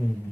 อืม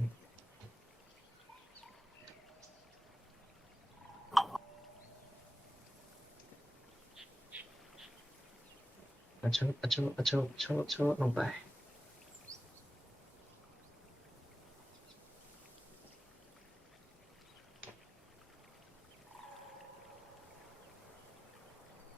อะโชอะโชอะโชโชโชลงไป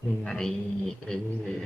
ยังไงเออ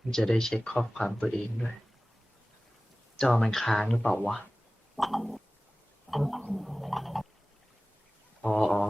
มันจะได้เช็คข้อความตัวเองด้วย จอมันค้างหรือเปล่าวะ อ๋ออ๋อ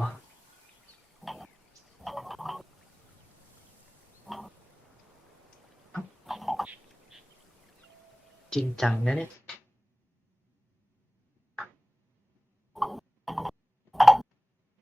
จริงจังนะเนี่ย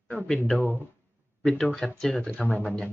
ก็วินโดว์วินโดว์แคปเจอร์แต่ทำไมมันยัง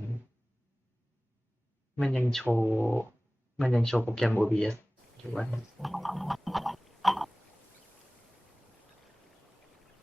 มันยังโชว์ มันยังโชว์โปรแกรม OBS อยู่วะ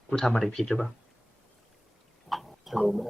กูทำอะไรผิดหรือเปล่ารู้ไหม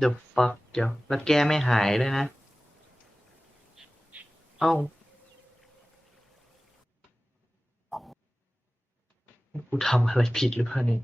The fuck เดี๋ยวแล้วแก้ไม่หายด้วยนะ เอ้ากูทำอะไรผิดหรือเปล่าเนี่ย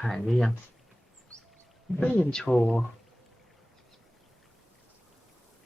หายหรือยังก็ยังโชว์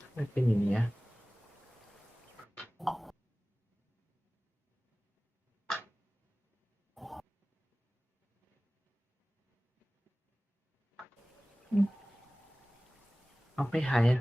ทำไมเป็นอย่างเนี้ยอืมเอาไม่หายอะ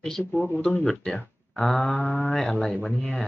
ไอ้ชิบกูว่ากูต้องหยุดเดี๋ยวอ้ายอะไรวะเนี่ย